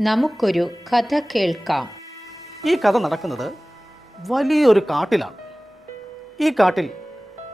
നമുക്കൊരു കഥ കേൾക്കാം. ഈ കഥ നടക്കുന്നത് വലിയൊരു കാട്ടിലാണ്. ഈ കാട്ടിൽ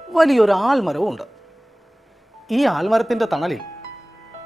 വലിയൊരു ആൽമരവും ഉണ്ട് ഈ ആൽമരത്തിന്റെ തണലിൽ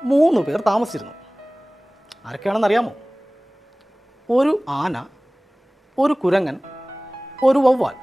മൂന്ന് പേർ താമസിച്ചിരുന്നു. ആരൊക്കെയാണെന്ന് അറിയാമോ ഒരു ആന ഒരു കുരങ്ങൻ ഒരു വവ്വാൽ.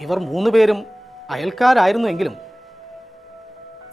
ഇവർ മൂന്ന് പേരും അയൽക്കാരായിരുന്നുവെങ്കിലും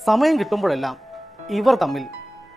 സമയം കിട്ടുമ്പോഴെല്ലാം ഇവർ തമ്മിൽ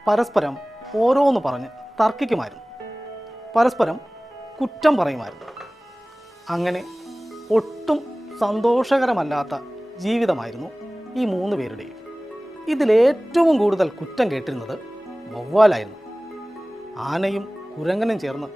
പരസ്പരം ഓരോന്ന് പറഞ്ഞ് തർക്കിക്കുമായിരുന്നു. പരസ്പരം കുറ്റം പറയുമായിരുന്നു. അങ്ങനെ ഒട്ടും സന്തോഷകരമല്ലാത്ത ജീവിതമായിരുന്നു ഈ മൂന്ന് പേരുടെയും. ഇതിലേറ്റവും കൂടുതൽ കുറ്റം കേട്ടിരുന്നത് വവ്വാലായിരുന്നു. ആനയും കുരങ്ങനും ചേർന്ന്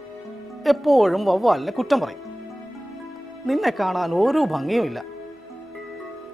എപ്പോഴും വവ്വാലിനെ കുറ്റം പറയും. നിന്നെ കാണാൻ ഒരു ഭംഗിയുമില്ല.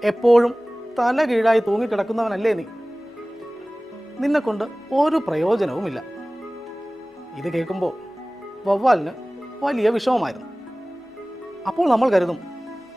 എപ്പോഴും തല കീഴായി തൂങ്ങിക്കിടക്കുന്നവനല്ലേ നീ? നിന്നെക്കൊണ്ട് ഒരു പ്രയോജനവുമില്ല. ഇത് കേൾക്കുമ്പോൾ വവ്വാലിന് വലിയ വിഷമമായിരുന്നു. അപ്പോൾ നമ്മൾ കരുതും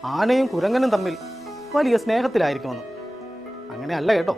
ആനയും കുരങ്ങനും തമ്മിൽ വലിയ സ്നേഹത്തിലായിരിക്കുമെന്ന്. അങ്ങനെയല്ല കേട്ടോ.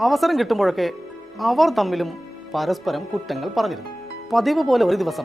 അവസരം കിട്ടുമ്പോഴൊക്കെ അവർ തമ്മിലും പരസ്പരം കുറ്റങ്ങൾ പറഞ്ഞിരുന്നു. പതിവ് പോലെ ഒരു ദിവസം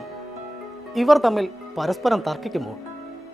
ഇവർ തമ്മിൽ പരസ്പരം തർക്കിക്കുമ്പോൾ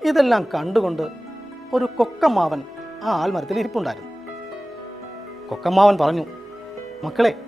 ഇതെല്ലാം കണ്ടുകൊണ്ട് ഒരു കൊക്കമാവൻ ആ ആൽമരത്തിൽ ഇരിപ്പുണ്ടായിരുന്നു. കൊക്കമാവൻ പറഞ്ഞു മക്കളെ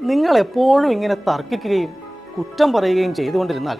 നിങ്ങൾ എപ്പോഴും ഇങ്ങനെ തർക്കിക്കുകയും കുറ്റം പറയുകയും ചെയ്തുകൊണ്ടിരുന്നാൽ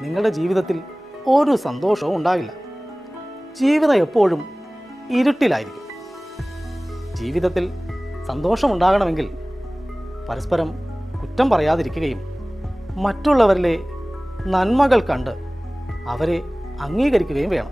നിങ്ങളുടെ ജീവിതത്തിൽ ഒരു സന്തോഷവും ഉണ്ടാകില്ല. ജീവിതം എപ്പോഴും ഇരുട്ടിലായിരിക്കും. ജീവിതത്തിൽ സന്തോഷമുണ്ടാകണമെങ്കിൽ പരസ്പരം കുറ്റം പറയാതിരിക്കുകയും മറ്റുള്ളവരിലെ നന്മകൾ കണ്ട് അവരെ അംഗീകരിക്കുകയും വേണം.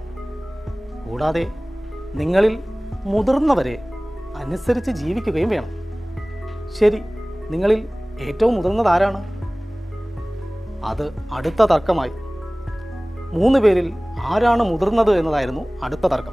കൂടാതെ നിങ്ങളിൽ മുതിർന്നവരെ അനുസരിച്ച് ജീവിക്കുകയും വേണം. ശരി നിങ്ങളിൽ ഏറ്റവും മുതിർന്നത് ആരാണ് അത് അടുത്ത തർക്കമായി. മൂന്ന് പേരിൽ ആരാണ് മുതിർന്നത് എന്നതായിരുന്നു അടുത്ത തർക്കം.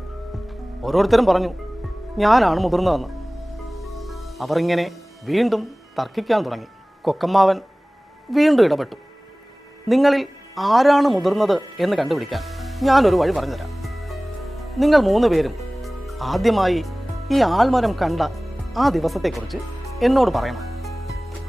ഓരോരുത്തരും പറഞ്ഞു ഞാനാണ് മുതിർന്നതെന്ന്. അവർ ഇങ്ങനെ വീണ്ടും തർക്കിക്കാൻ തുടങ്ങി. കൊക്കമ്മാവൻ വീണ്ടും ഇടപെട്ടു. നിങ്ങളിൽ ആരാണ് മുതിർന്നത് എന്ന് കണ്ടുപിടിക്കാൻ ഞാനൊരു വഴി പറഞ്ഞുതരാം. നിങ്ങൾ മൂന്ന് പേരും ആദ്യമായി ഈ ആൽമരം കണ്ട ആ ദിവസത്തെക്കുറിച്ച് എന്നോട് പറയണം.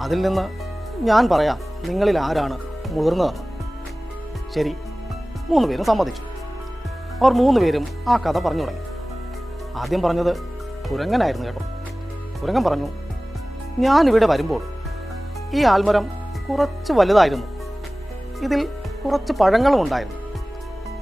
അതിൽ നിന്ന് ഞാൻ പറയാം നിങ്ങളിൽ ആരാണ് മുതിർന്നതെന്ന് ശരി മൂന്ന് പേരും സമ്മതിച്ചു. അവർ മൂന്ന് പേരും ആ കഥ പറഞ്ഞു തുടങ്ങി. ആദ്യം പറഞ്ഞത് കുരങ്ങനായിരുന്നു കേട്ടോ. കുരങ്ങൻ പറഞ്ഞു ഞാനിവിടെ വരുമ്പോൾ ഈ ആൽമരം കുറച്ച് വലുതായിരുന്നു. ഇതിൽ കുറച്ച് പഴങ്ങളും ഉണ്ടായിരുന്നു.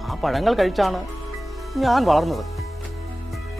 ആ പഴങ്ങൾ കഴിച്ചാണ് ഞാൻ വളർന്നത്.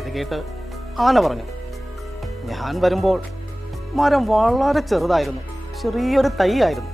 ഇത് കേട്ട് ആന പറഞ്ഞു ഞാൻ വരുമ്പോൾ മരം വളരെ ചെറുതായിരുന്നു. ചെറിയൊരു തൈ ആയിരുന്നു.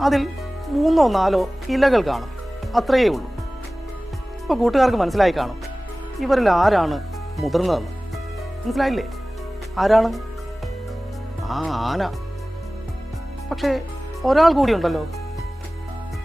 അതിൽ മൂന്നോ നാലോ ഇലകൾ കാണും. അത്രയേ ഉള്ളൂ. ഇപ്പോൾ കൂട്ടുകാർക്ക് മനസ്സിലായി കാണും. ഇവരിൽ ആരാണ് മുതിർന്നതെന്ന്. മനസ്സിലായില്ലേ? ആരാണ്? ആ ആന. പക്ഷേ ഒരാൾ കൂടി ഉണ്ടല്ലോ.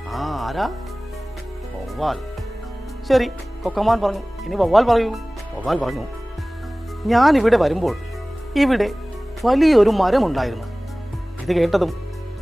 ആ ആരാ? വവ്വാൽ. ശരി കൊക്കമാൻ പറഞ്ഞു. ഇനി വവ്വാൽ പറയൂ. വവ്വാൽ പറഞ്ഞു. ഞാൻ ഇവിടെ വരുമ്പോൾ ഇവിടെ വലിയൊരു മരമുണ്ടായിരുന്നു. ഇത് കേട്ടതും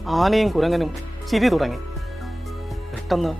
ആനയും കുരങ്ങനും ചിരി തുടങ്ങി. പെട്ടെന്ന്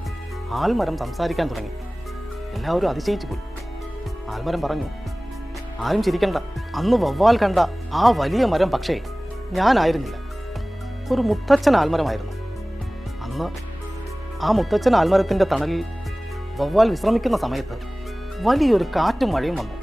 ആൽമരം സംസാരിക്കാൻ തുടങ്ങി. എല്ലാവരും അതിശയിച്ചു പോയി. ആൽമരം പറഞ്ഞു ആരും ചിരിക്കണ്ട. അന്ന് വവ്വാൽ കണ്ട ആ വലിയ മരം പക്ഷേ ഞാനായിരുന്നില്ല. ഒരു മുത്തച്ഛൻ ആൽമരമായിരുന്നു. അന്ന് ആ മുത്തച്ഛൻ ആൽമരത്തിന്റെ തണലിൽ വവ്വാൽ വിശ്രമിക്കുന്ന സമയത്ത് വലിയൊരു കാറ്റും മഴയും വന്നു.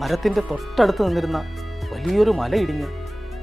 മരത്തിന്റെ തൊട്ടടുത്ത് നിന്നിരുന്ന വലിയൊരു മല ഇടിഞ്ഞ്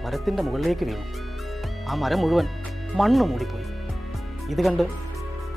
മരത്തിന്റെ മുകളിലേക്ക് വീണു. ആ മരം മുഴുവൻ മണ്ണ് മൂടിപ്പോയി ഇത് കണ്ട്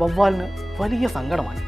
വവ്വാലിന് വലിയ സങ്കടമായി.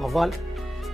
വവ്വാൽ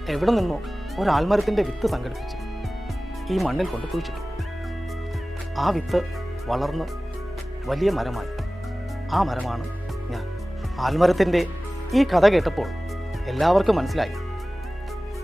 എവിടെ നിന്നോ ഒരാൽമരത്തിന്റെ വിത്ത് സംഘടിപ്പിച്ച് ഈ മണ്ണിൽ കൊണ്ട് കുഴിച്ചിട്ടു. ആ വിത്ത് വളർന്ന് വലിയ മരമായി. ആ മരമാണ് ഞാൻ. ആൽമരത്തിന്റെ ഈ കഥ കേട്ടപ്പോൾ എല്ലാവർക്കും മനസ്സിലായി.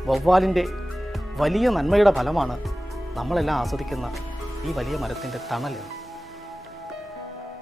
വവ്വാലിന്റെ വലിയ നന്മയുടെ ഫലമാണ് നമ്മളെല്ലാം ആസ്വദിക്കുന്ന ഈ വലിയ മരത്തിന്റെ തണലെന്ന്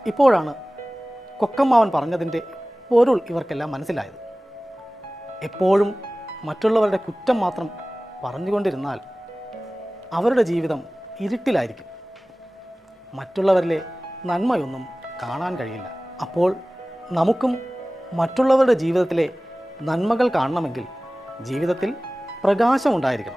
ഇപ്പോഴാണ് കൊക്കമ്മാവൻ പറഞ്ഞതിന്റെ പൊരുൾ ഇവർക്കെല്ലാം മനസ്സിലായത്. എപ്പോഴും മറ്റുള്ളവരുടെ കുറ്റം മാത്രം പറഞ്ഞുകൊണ്ടിരുന്നാൽ അവരുടെ ജീവിതം ഇരുട്ടിലായിരിക്കും. മറ്റുള്ളവരിലെ നന്മയൊന്നും കാണാൻ കഴിയില്ല. അപ്പോൾ നമുക്കും മറ്റുള്ളവരുടെ ജീവിതത്തിലെ നന്മകൾ കാണണമെങ്കിൽ ജീവിതത്തിൽ പ്രകാശമുണ്ടായിരിക്കണം.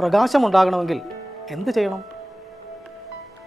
പ്രകാശമുണ്ടാകണമെങ്കിൽ എന്ത് ചെയ്യണം?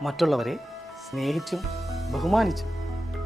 മറ്റുള്ളവരെ സ്നേഹിച്ചും ബഹുമാനിച്ചും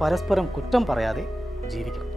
പരസ്പരം കുറ്റം പറയാതെ ജീവിക്കണം.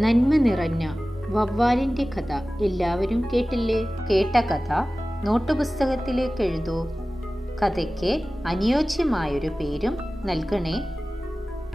നന്മ നിറഞ്ഞ വവ്വാലിന്റെ കഥ എല്ലാവരും കേട്ടില്ലേ? കേട്ട കഥ നോട്ടുപുസ്തകത്തിലേക്ക് എഴുതൂ. കഥയ്ക്ക് അനുയോജ്യമായൊരു പേരും നൽകണേ